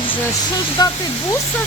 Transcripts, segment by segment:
Отже, що ждати буса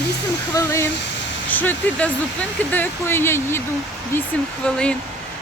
8 хвилин, що йти до зупинки, до якої я їду 8 хвилин.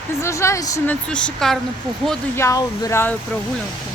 Незважаючи на цю шикарну погоду, я обираю прогулянку.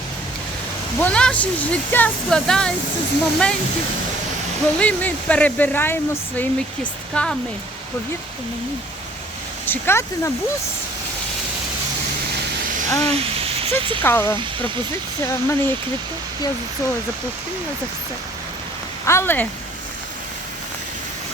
Бо наше життя складається з моментів, коли ми перебираємо своїми кістками. Повірте мені, чекати на бус. А, це цікава пропозиція. У мене є квіток, я за цього заплатила за все. Але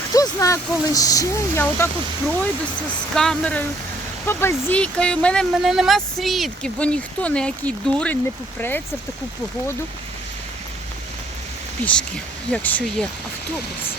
хто знає, коли ще я отак от пройдуся з камерою, побазікаю, мене, мене нема свідків, бо ніхто ніякий дурень не попреться в таку погоду. Пішки, якщо є автобус.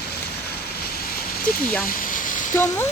Тільки я. Тому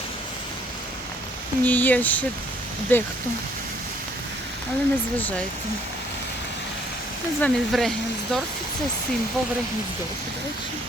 ні, є ще дехто. Але не зважайте. Ми з вами в Регенсдорфі, це символ в Регенсдорфі, до речі.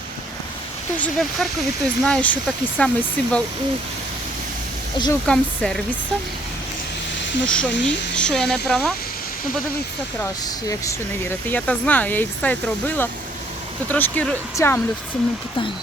Хто живе в Харкові, той знає, що такий самий символ у жилкомсервіса. Ну що, ні, що я не права? Ну подивіться краще, якщо не вірите. Я та знаю, я їх сайт робила, то трошки тямлю в цьому питанні.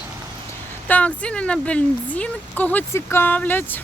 Так, ціни на бензин, кого цікавлять.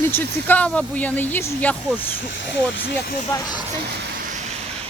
Нічого цікавого, бо я не їжджу, я ходжу, ходжу, як ви бачите.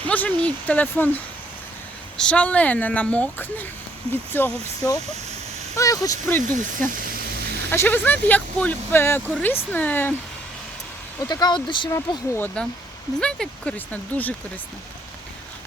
Може мій телефон шалено намокне від цього всього, але я хоч пройдуся. А ще ви знаєте, як е, корисна отака от дощова погода. Ви знаєте, як корисна? Дуже корисна.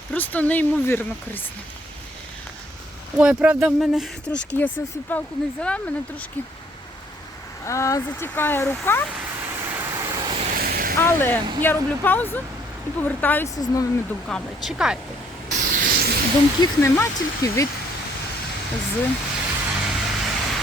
Просто неймовірно корисна. Ой, правда, в мене трошки я селфі-палку не взяла, в мене трошки а, затікає рука. Але я роблю паузу і повертаюся з новими думками. Чекайте. Думків нема, тільки від з,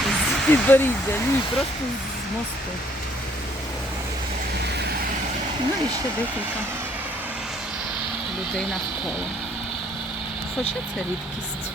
з підборіддя. Ні, просто з мосту. Ну і ще декілька людей навколо. Хоча це рідкість.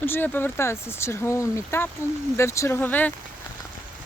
Отже, я повертаюся з чергового мітапу, де в чергове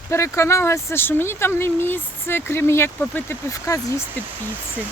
переконалася, що мені там не місце, крім як попити пивка, з'їсти піци.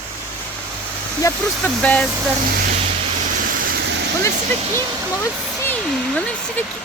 Я просто бездар. Вони всі такі молодці, вони всі такі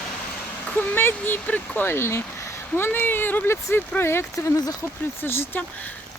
кумедні і прикольні. Вони роблять свої проекти, вони захоплюються життям.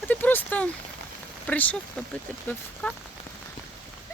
А ти просто прийшов попити пивка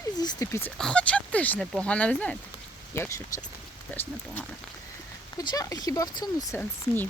і з'їсти піцу. Хоча теж непогано, ви знаєте, якщо чесно, теж непогано. Хоча хіба в цьому сенс? Ні.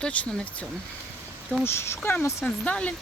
Точно не в цьому. Тому що шукаємо сенс далі.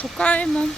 Шукаємо.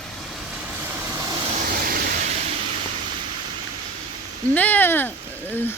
Не, е,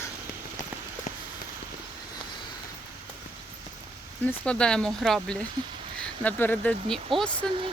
не складаємо граблі напередодні осені.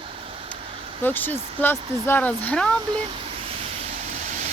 Бо якщо скласти зараз граблі,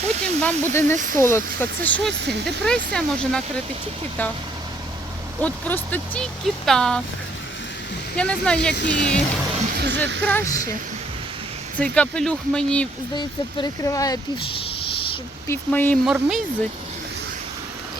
потім вам буде не солодко. Це ж осінь. Депресія може накрити тільки так. От просто тільки так. Я не знаю, який сюжет краще. Цей капелюх мені, здається, перекриває пів, пів моєї мормизи.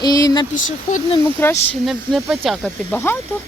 І на пішохідному краще не, не потякати багато.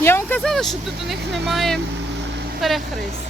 Я вам казала, що тут у них немає перехресть.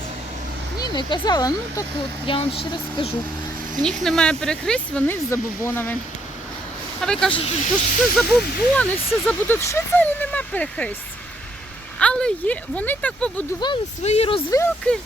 Ні, не казала. Ну так от, я вам ще раз скажу. У них немає перехресть, вони з забобонами. А ви кажете, то ж все забобони, все забудов. В Швейцарії нема перехресть. Але є, вони так побудували свої розвилки.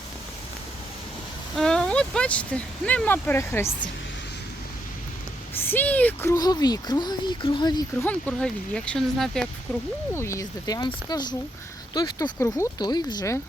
Е, от бачите, нема перехрестя. Всі кругові, кругові, кругові, кругом кругові. Якщо не знаєте, як в кругу їздити, я вам скажу. Той, хто в кругу, той вже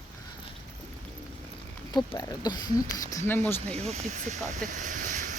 попереду. Ну, тобто не можна його підсікати.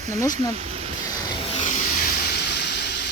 Не можна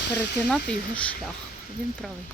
перетинати його шлях. Він правий.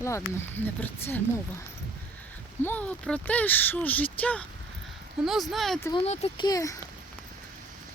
Ладно, не про це мова. Мова про те, що життя, воно, знаєте, воно таке,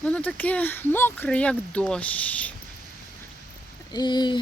воно таке мокре, як дощ. І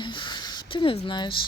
ти не знаєш,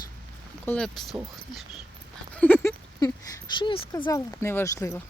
коли обсохнеш. Що я сказала? Неважливо.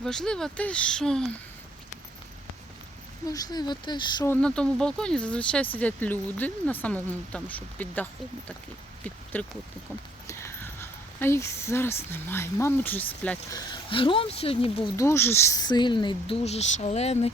Важливо те, що Можливо, те, що на тому балконі зазвичай сидять люди на самому там, що під дахом, такий, під трикутником. А їх зараз немає. Мабуть, вже сплять. Гром сьогодні був дуже сильний, дуже шалений.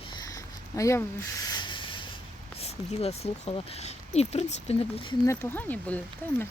А я сиділа, слухала. І, в принципі, не- непогані були теми.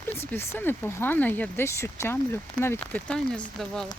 В принципі, все непогано, я дещо тямлю, навіть питання задавала.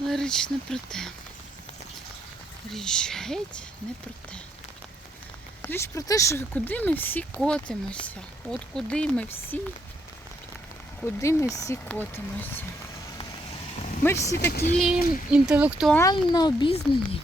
Але річ не про те. Річ геть не про те. Річ про те, що куди ми всі котимося. От куди ми всі, куди ми всі котимося. Ми всі такі інтелектуально обізнані.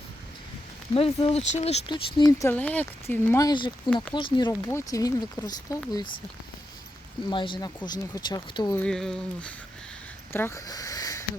Ми залучили штучний інтелект і майже на кожній роботі він використовується. Майже на кожній, хоча хто е, трах,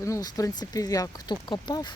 ну, в принципі, як, хто копав,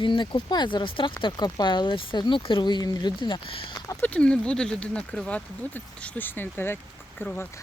він не копає, зараз трактор копає, але все одно керує їм людина. А потім не буде людина керувати, буде штучний інтелект керувати.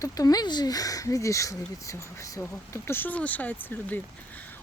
Тобто ми вже відійшли від цього всього. Тобто, що залишається людина?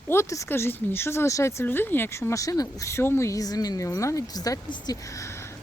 От і скажіть мені, що залишається людині, якщо машина у всьому її замінила, навіть в здатності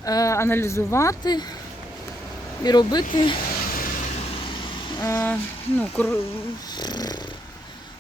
е, аналізувати і робити е, ну,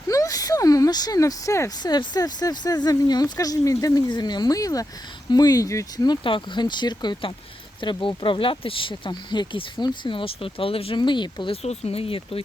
ну, всьому, машина, все, все, все, все, все замінила. Ну скажи мені, де мені замінила? Мила, миють, ну так, ганчіркою там. Треба управляти ще там якісь функції налаштувати, але вже миє, пилисос миє той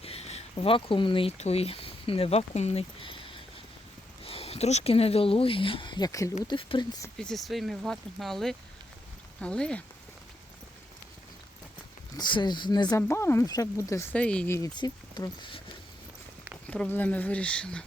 вакуумний, той не вакуумний. Трошки недолугі, як і люди, в принципі, зі своїми ватами, але, але це незабаром вже буде все і ці проблеми вирішені.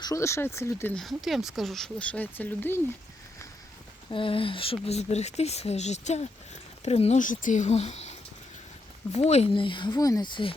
Що лишається людині? От я вам скажу, що лишається людині, Е, щоб зберегти своє життя, примножити його. Воїни, воїни це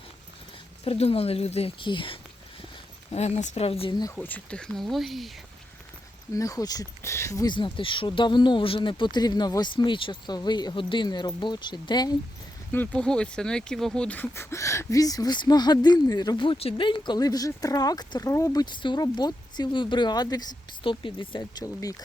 придумали люди, які е, насправді не хочуть технологій, не хочуть визнати, що давно вже не потрібно 8-часовий години робочий день. Ну погодься, ну які вагоду 8 години робочий день, коли вже трактор робить всю роботу цілої бригади в 150 чоловік.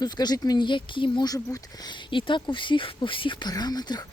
Ну скажіть мені, який може бути і так у всіх по всіх параметрах,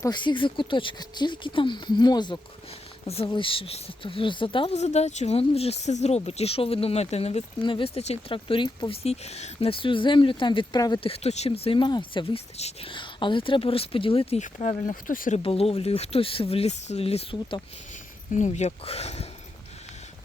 по всіх закуточках, тільки там мозок залишився. Тобто задав задачу, він вже все зробить. І що ви думаєте, не вистачить тракторів по всій на всю землю там відправити, хто чим займається, вистачить. Але треба розподілити їх правильно. Хтось риболовлею, хтось в ліс, лісу там, ну як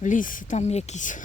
в лісі там якісь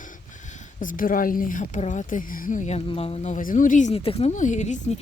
збиральні апарати. Ну, я маю на увазі. Ну, різні технології, різні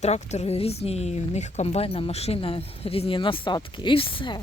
трактори, різні в них комбайна, машина, різні насадки. І все.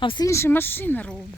А все інше машина робить.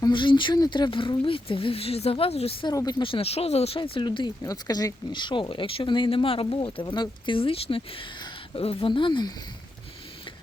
Вам вже нічого не треба робити. Ви вже за вас вже все робить машина. Що залишається людині? От скажіть що? Якщо в неї немає роботи, вона фізично, вона не,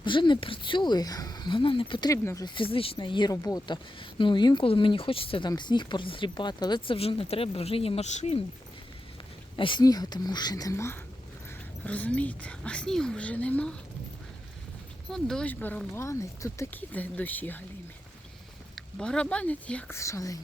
вже не працює, вона не потрібна вже фізична її робота. Ну інколи мені хочеться там сніг порозрібати, але це вже не треба, вже є машини. А снігу тому ще нема. Розумієте? А снігу вже нема. От дощ барабанить. Тут такі дощі галімі. Барабанять як шалені.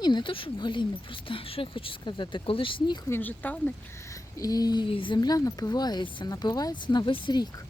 Ні, не то, щоб галімі, просто що я хочу сказати, коли ж сніг, він же тане і земля напивається, напивається на весь рік.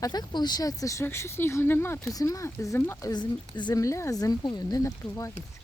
А так виходить, що якщо снігу нема, то зима, зима, земля зимою не напивається.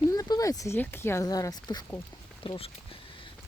Не напивається, як я зараз пивком трошки.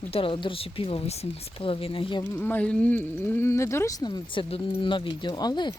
Вдарила, до речі, піво 8,5. Я маю недоречно це на відео, але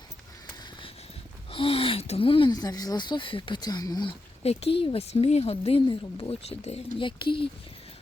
Ой, тому мене на філософію потягнуло. Який 8 години робочий день? Який?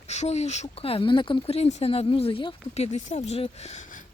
Що я шукаю? У мене конкуренція на одну заявку 50 вже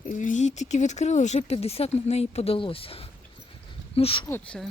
її тільки відкрили, вже 50 на неї подалося. Ну що це?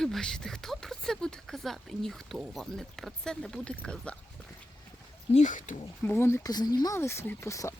Вибачте, хто про це буде казати? Ніхто вам про це не буде казати. Ніхто. Бо вони позанімали свої посади.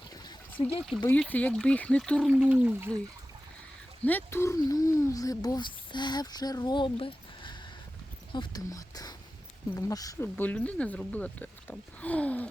Сидять і боються, якби їх не турнули. Не турнули, бо все вже робить автомат. Бо, маш... бо людина зробила той автомат. О,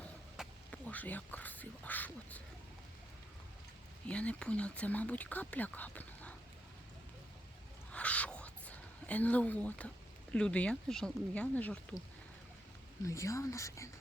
Боже, як красиво. А що це? Я не поняла, це, мабуть, капля капнула. А що це? НЛО. Люди, я не, жал... я не жартую. Ну явно ж НЛО.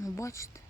Ну бачите?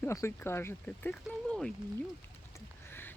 А ви кажете, технології, йопта.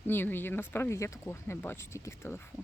Ні, ну насправді я такого не бачу, тільки в телефоні.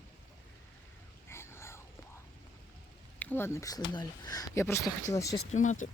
Ладно, пішли далі. Я просто хотіла ще спіймати.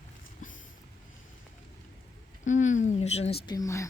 Ні, вже не спіймаю.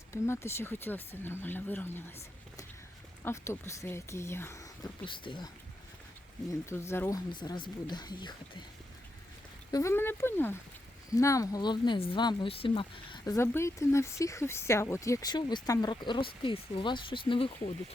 Спіймати ще хотіла, все нормально, вирівнялася. Автобуси, які я пропустила. Він тут за рогом зараз буде їхати. Ви мене поняли? Нам головне з вами усіма забити на всіх і вся. От якщо ви там ро- розкисли, у вас щось не виходить.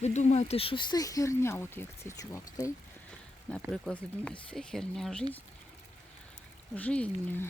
Ви думаєте, що все херня, от як цей чувак стоїть. Наприклад, ви думаєте, все херня, жизнь. Жизнь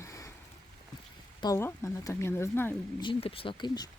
поламана, там, я не знаю, жінка пішла к іншому.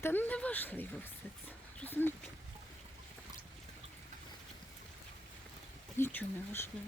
Та не важливо все це. Розумієте? Нічого не важливо.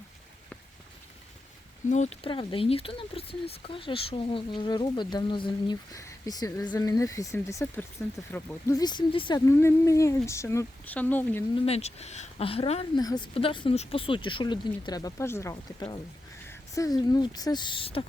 Ну от правда, і ніхто нам про це не скаже, що робот давно замінив, замінив 80% робот. Ну 80, ну не менше, ну шановні, ну не менше. Аграрне господарство, ну ж по суті, що людині треба? Пожрати, правда. Це, ну, це ж так,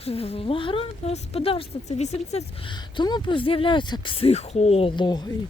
аграрне господарство, це 80. Тому з'являються психологи.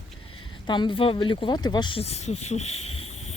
Там ва- лікувати су-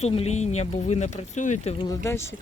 сумління, бо ви не працюєте, ви ледачі,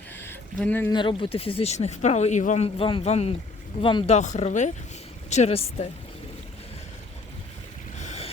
ви не, не робите фізичних вправ і вам, вам, вам, вам дах рве через те.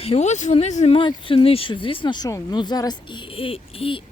І ось вони займають цю нишу. Звісно, що ну зараз і, і, і,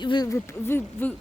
і ви, ви, ви, ви,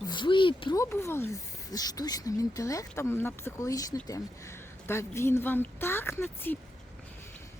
ви пробували з штучним інтелектом на психологічні теми. Та він вам так на ці,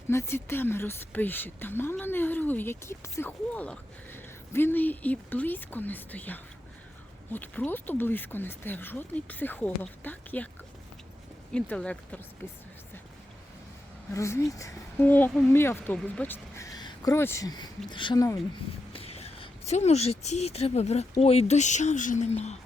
на ці теми розпише. Та мама не говорю, який психолог. Він і, близько не стояв. От просто близько не стояв жодний психолог, так як інтелект розписує все. Розумієте? О, мій автобус, бачите? Коротше, шановні, в цьому житті треба брати. Ой, доща вже нема.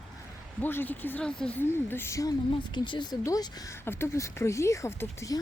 Боже, тільки зразу ну, доща нема, скінчився дощ, автобус проїхав. Тобто я,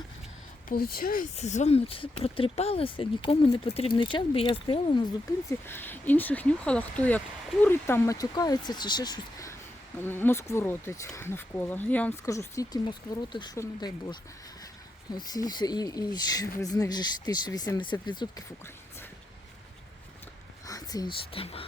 виходить, з вами це протріпалася, нікому не потрібний час, бо я стояла на зупинці, інших нюхала, хто як курить, там матюкається чи ще щось. Москворотить навколо. Я вам скажу, стільки москворотих, що не дай Боже. Оці, і, і з них же ж ти ж 80% українців. Це інша тема.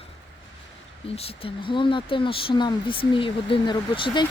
Інша тема. Головна тема, що нам 8 годинний робочий день.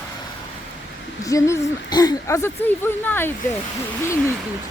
Я не знаю. А за це і війна йде. Війни йдуть.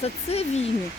За це війни.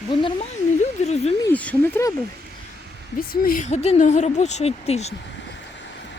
Бо нормальні люди розуміють, що не треба 8 годинного робочого тижня.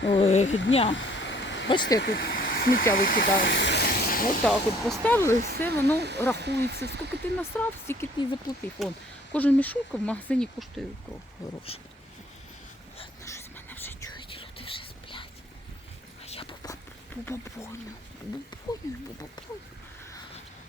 Ой, дня. Бачите, я тут сміття викидаю. Отак от поставили, все воно рахується. Скільки ти насрав, стільки ти заплатив. Вон, кожен мішок в магазині коштує гроші. Ладно, щось мене вже чують, люди вже сплять. А я бубабоню, бубабоню, бубабоню.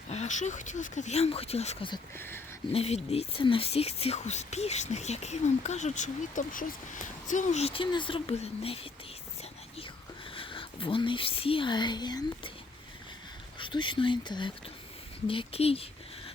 А що я хотіла сказати? Я вам хотіла сказати, не ведіться на всіх цих успішних, які вам кажуть, що ви там щось в цьому житті не зробили. Не ведіться на них. Вони всі агенти штучного інтелекту, який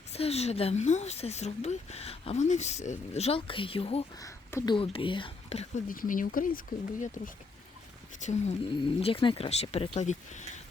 все вже давно все зробив, а вони все, жалко його подобіє. Перекладіть мені українською, бо я трошки цьому м, як найкраще перекладіть.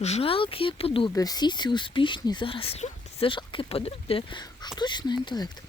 Жалке подобія. Всі ці успішні зараз люди, це жалке подобія штучного інтелекту.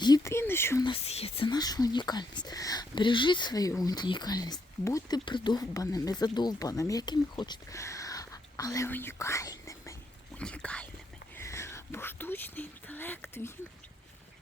Єдине, що в нас є, це наша унікальність. Бережіть свою унікальність, будьте придовбаними, задовбаними, якими хочете, але унікальними, унікальними. Бо штучний інтелект, він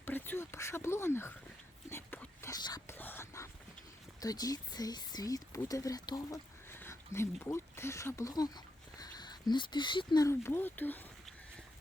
працює по шаблонах. Не будьте шаблоном. Тоді цей світ буде врятований. Не будьте шаблоном. Не спішіть на роботу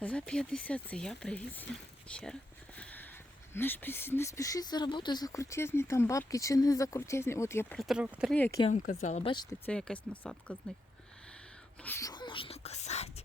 за 50. Це я привіт всім ще раз. Не, не спішіть за роботу за крутезні там бабки чи не за крутезні. От я про трактори, як я вам казала. Бачите, це якась насадка з них. Ну що можна казати?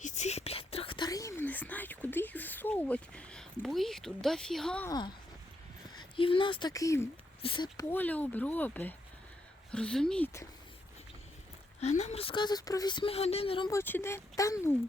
І цих, блядь, тракторів не знають, куди їх засовувати, бо їх тут дофіга. І в нас такий все поле оброби. Розумієте? А нам розказують про 8 годин робочий день. Та ну.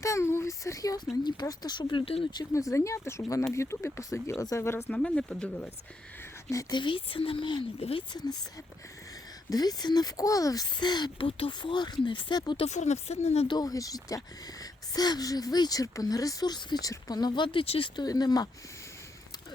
Та ну ви серйозно? Ні, просто щоб людину чимось зайняти, щоб вона в Ютубі посиділа, зайвий раз на мене подивилась. Не дивіться на мене, дивіться на себе. Дивіться навколо, все бутафорне, все бутафорне, все не на довге життя. Все вже вичерпано, ресурс вичерпано, води чистої нема.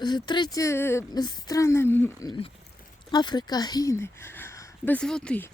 Е, Треті страни Африка гине без води.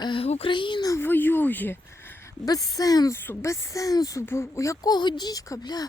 Е, Україна воює. Без сенсу, без сенсу. Бо у якого дідька, бля,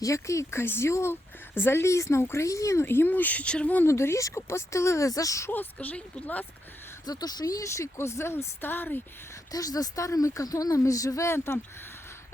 який козьол заліз на Україну і йому ще червону доріжку постелили. За що? Скажіть, будь ласка, за те, що інший козел старий, теж за старими канонами живе там.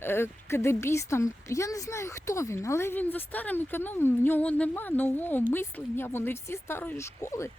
е, КДБіст там, я не знаю, хто він, але він за старими канонами, в нього нема нового мислення, вони всі старої школи.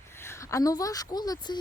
А нова школа це,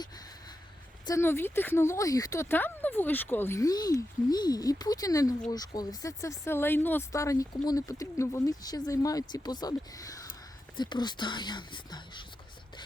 це нові технології. Хто там нової школи? Ні, ні. І Путін не нової школи. Все це все лайно старе, нікому не потрібно. Вони ще займають ці посади. Це просто я не знаю, що сказати.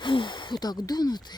Фух, так дунути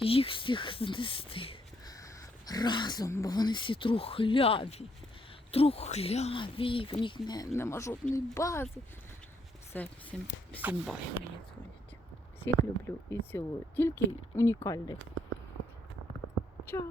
їх всіх знести разом, бо вони всі трухляві. Трухляві, в них не, нема жодної бази. Все, всім, всім бай мені. Всіх люблю і цілую. Тільки унікальних. Чао.